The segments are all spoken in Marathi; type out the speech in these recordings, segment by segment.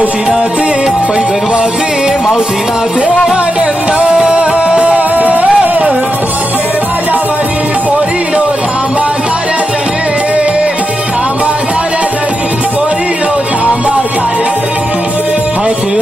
मावशी नाचे पैदल वाजे मावशी नाचे आनंद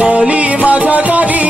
आली माझ्या गाडी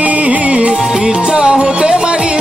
इच्छा होते मनी.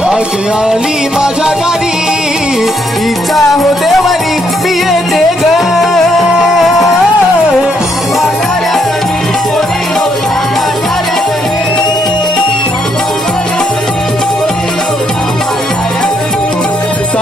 हक आली माझ्या गाडी इच्छा होते मनी. मी येते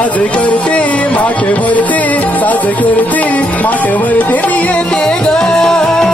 साज करते माठे भरते साज करते माठे भरते मी येते ग.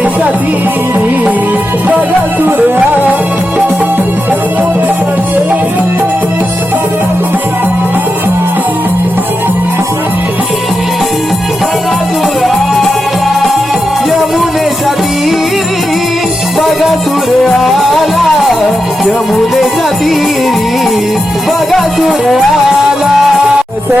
असा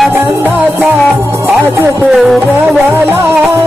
आनंदाचा आज तो गवला